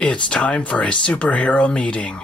It's time for a superhero meeting.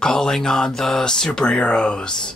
Calling on the superheroes.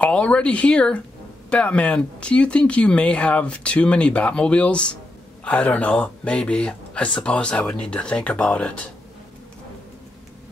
Already here. Batman, do you think you may have too many Batmobiles? I don't know, maybe. I suppose I would need to think about it.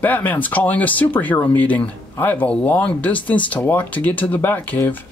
Batman's calling a superhero meeting. I have a long distance to walk to get to the Batcave.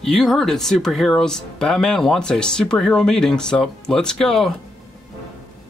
You heard it, superheroes. Batman wants a superhero meeting, so let's go.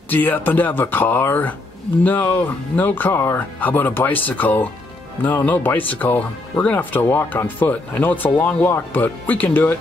Do you happen to have a car? No, no car. How about a bicycle? No, no bicycle. We're gonna have to walk on foot. I know it's a long walk, but we can do it.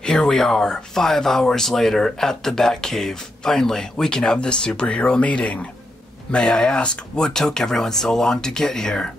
Here we are, five hours later, at the Batcave. Finally, we can have this superhero meeting. May I ask, what took everyone so long to get here?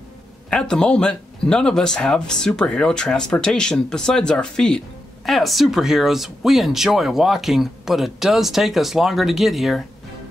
At the moment, none of us have superhero transportation besides our feet. As superheroes, we enjoy walking, but it does take us longer to get here.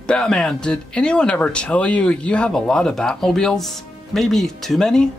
Batman, did anyone ever tell you you have a lot of Batmobiles? Maybe too many?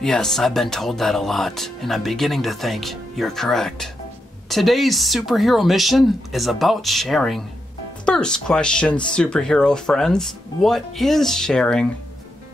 Yes, I've been told that a lot, and I'm beginning to think you're correct. Today's superhero mission is about sharing. First question, superhero friends what is sharing?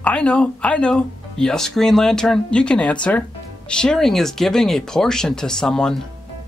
I know, I know. Yes, Green Lantern, you can answer. Sharing is giving a portion to someone.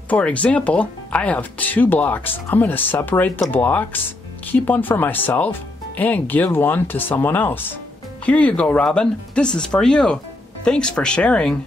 For example, I have two blocks. I'm going to separate the blocks, keep one for myself, and give one to someone else. Here you go, Robin. This is for you. Thanks for sharing.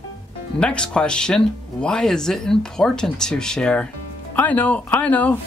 Next question Why is it important to share? I know, I know.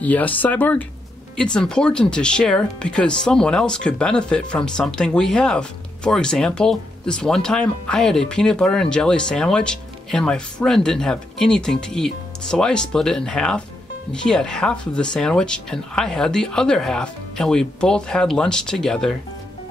Yes, Cyborg? It's important to share because someone else could benefit from something we have. For example, this one time I had a peanut butter and jelly sandwich and my friend didn't have anything to eat, so I split it in half and he had half of the sandwich and I had the other half, and we both had lunch together.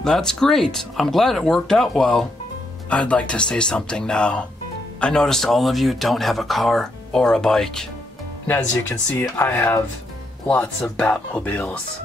That's great. I'm glad it worked out well. I'd like to say something now. I noticed all of you don't have a car or a bike. And as you can see, I have lots of Batmobiles.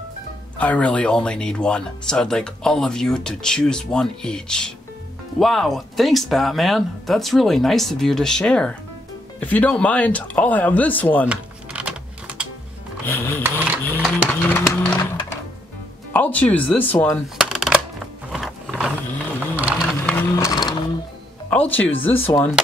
I really only need one, so I'd like all of you to choose one each. Wow, thanks, Batman. That's really nice of you to share. If you don't mind, I'll have this one. I'll choose this one. I'll choose this one.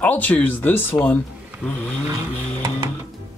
I'll choose this one.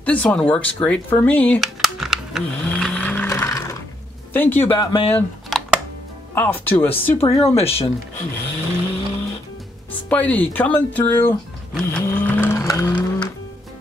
This one works great for me. Thank you, Batman. Off to a superhero mission. Spidey coming through.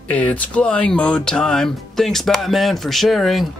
It's flying mode time. Thanks, Batman, for sharing.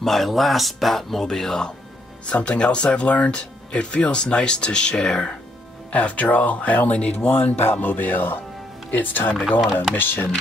My last Batmobile. Something else I've learned? It feels nice to share. After all, I only need one Batmobile. It's time to go on a mission.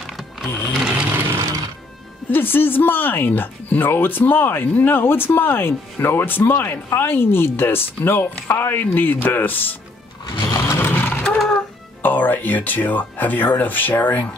This is mine. No, it's mine. No, it's mine. No, it's mine. I need this. No, I need this. Alright, you two, have you heard of sharing?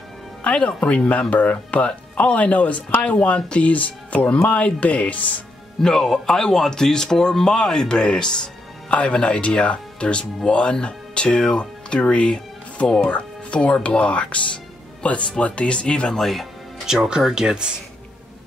I don't remember, but all I know is I want these for my base. No, I want these for my base. I have an idea. There's one, two, three, four. Four blocks. Let's split these evenly. Joker gets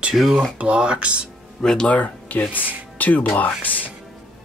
two blocks. Riddler gets two blocks.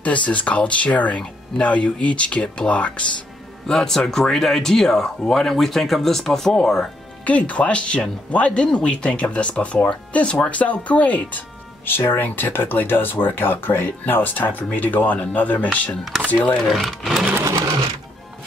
This is called sharing. Now you each get blocks. That's a great idea. Why didn't we think of this before? Good question. Why didn't we think of this before? This works out great. Sharing typically does work out great. Now it's time for me to go on another mission. See you later.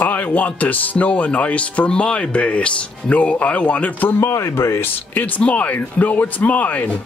I want this snow and ice for my base. No, I want it for my base. It's mine. No, it's mine.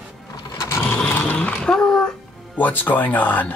What's going on?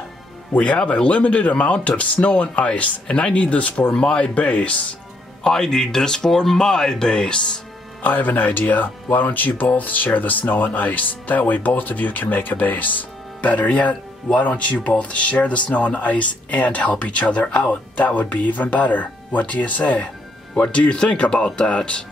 We have a limited amount of snow and ice, and I need this for my base. I need this for my base. I have an idea. Why don't you both share the snow and ice? That way both of you can make a base. Better yet, why don't you both share the snow and ice and help each other out? That would be even better. What do you say? What do you think about that?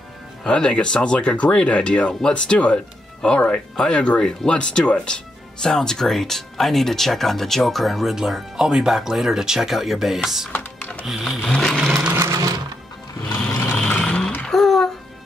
I think it sounds like a great idea. Let's do it. All right, I agree. Let's do it. Sounds great. I need to check on the Joker and Riddler. I'll be back later to check out your base.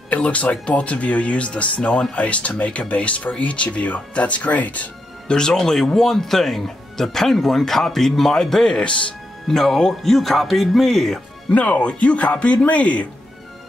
It looks like both of you used the snow and ice to make a base for each of you. That's great. There's only one thing. The penguin copied my base. No, you copied me. No, you copied me.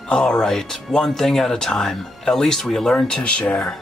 All right, one thing at a time. At least we learned to share.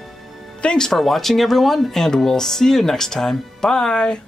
Thanks for watching, everyone, and we'll see you next time. Bye!